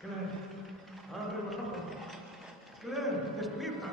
Claire, abre los ojos. Claire, despierta.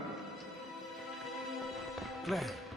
Claire.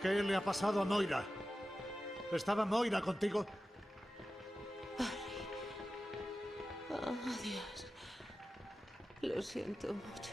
¿Qué le ha pasado a Moira? ¿Estaba Moira contigo? Oh, Dios. Lo siento mucho.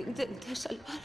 Intenté salvarla.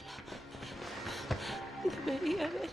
Debería haber...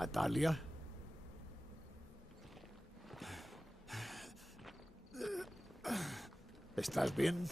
Natalia. ¿Estás bien?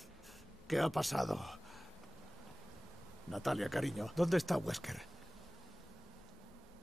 ¿Qué ha pasado? Natalia, cariño, ¿dónde está Wesker?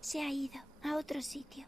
Se ha ido a otro sitio.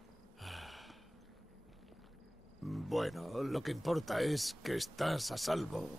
Bueno, lo que importa es que estás a salvo.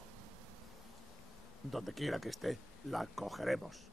Donde quiera que esté, la cogeremos.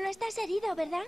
No estás herido, ¿verdad?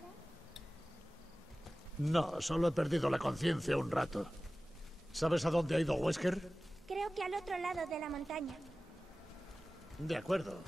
No, solo he perdido la conciencia un rato. ¿Sabes a dónde ha ido Wesker? Creo que al otro lado de la montaña. De acuerdo.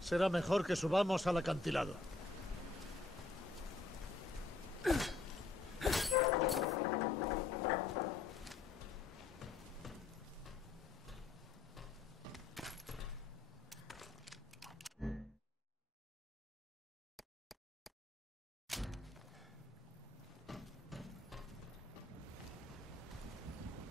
Será mejor que subamos al acantilado.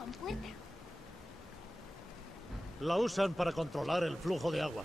compuerta. La usan para controlar el flujo de agua.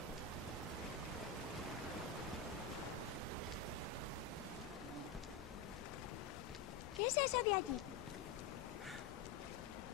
¿Qué es eso de allí?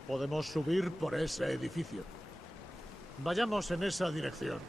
Podemos subir por ese edificio. Vayamos en esa dirección.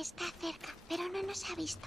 Está cerca, pero no nos ha visto.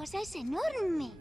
cosa es enorme.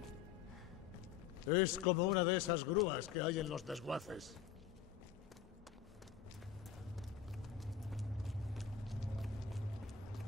Es como una de esas grúas que hay en los desguaces.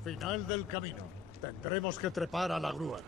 Final del camino. Tendremos que trepar a la grúa.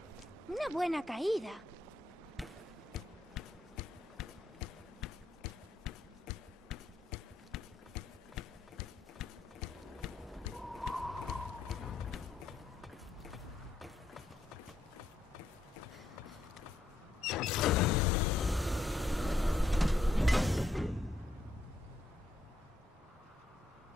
Una buena caída.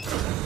Thank you.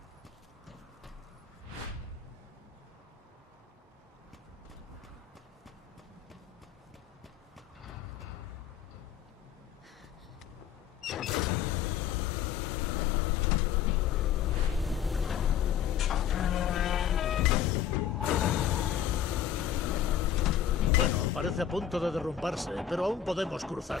Parece a punto de derrumbarse, pero aún podemos cruzar.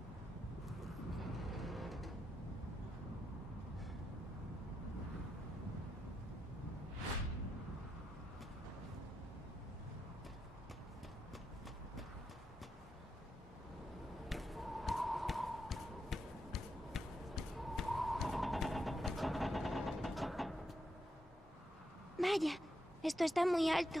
Esto está muy alto.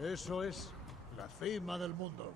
Eso es la cima del mundo.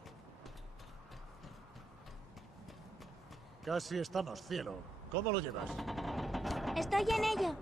Casi estamos cielo. ¿Cómo lo llevas? Estoy en ello.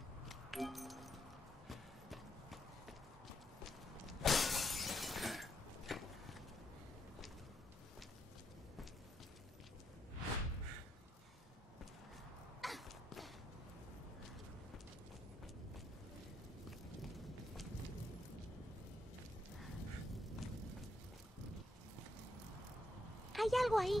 Hay algo ahí.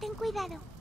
Ten cuidado.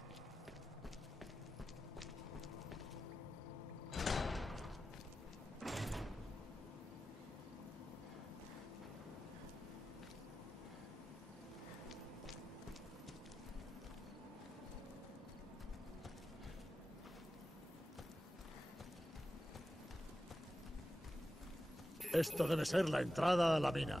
Esto debe ser la entrada a la mina.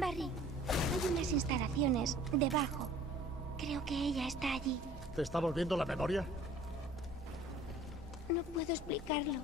Barry, hay unas instalaciones debajo. Creo que ella está allí. ¿Te está volviendo la memoria? No puedo explicarlo.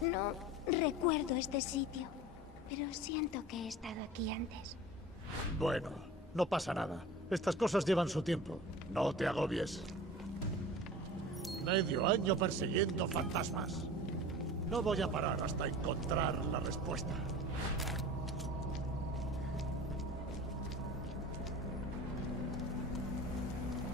No recuerdo este sitio, pero siento que he estado aquí antes. Bueno, no pasa nada. Estas cosas llevan su tiempo. No te agobies. Medio año persiguiendo fantasmas. No voy a parar hasta encontrar la respuesta.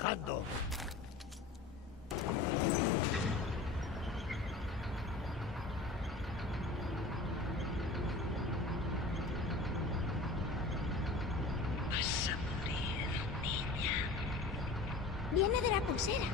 Bajando. Vas a morir, niña. Viene de la pulsera.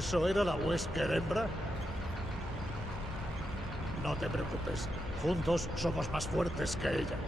¿Eso era la Wesker hembra? No te preocupes. Juntos somos más fuertes que ella.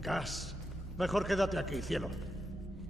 Gas. Mejor quédate aquí, cielo.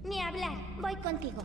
Ni hablar. Voy contigo.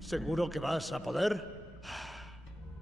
¿Seguro que vas a poder?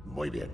Muy bien.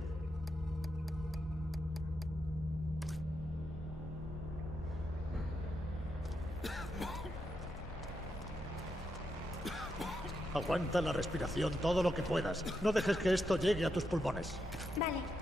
Aguanta la respiración todo lo que puedas. No dejes que esto llegue a tus pulmones. Vale.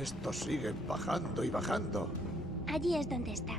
Estos siguen bajando y bajando. Allí es donde está.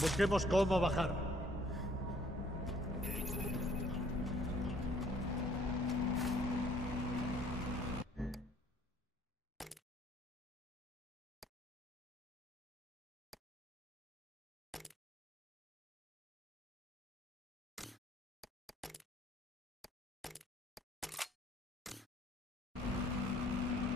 Busquemos cómo bajar.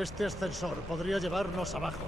Este ascensor podría llevarnos abajo.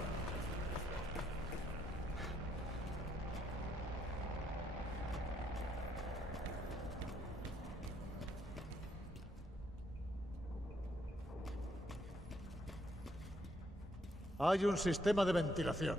Hay un sistema de ventilación.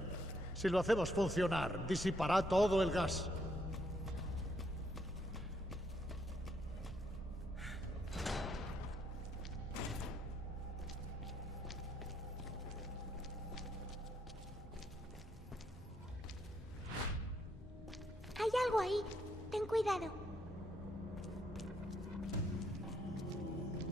Si lo hacemos funcionar, disipará todo el gas.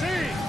Sim!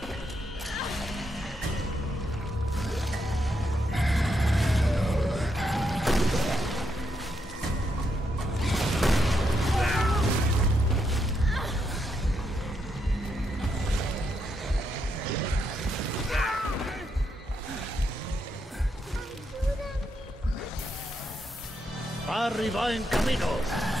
Harry va en camino.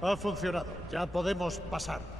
Ha funcionado. Ya podemos pasar.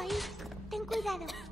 Hay algo ahí. Ten cuidado.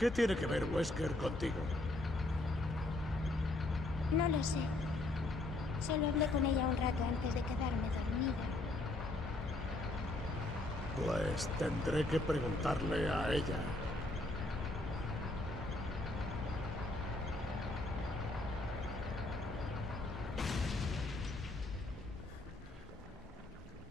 ¿Qué tiene que ver Wesker contigo? No lo sé. Solo hablé con ella un rato antes de quedarme dormida. Pues tendré que preguntarle a ella.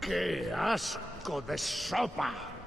¡Qué asco de sopa!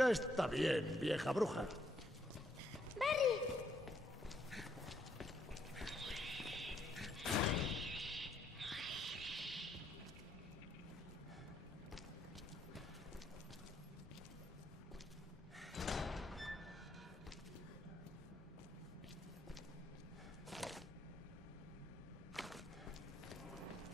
Ya está bien, vieja bruja.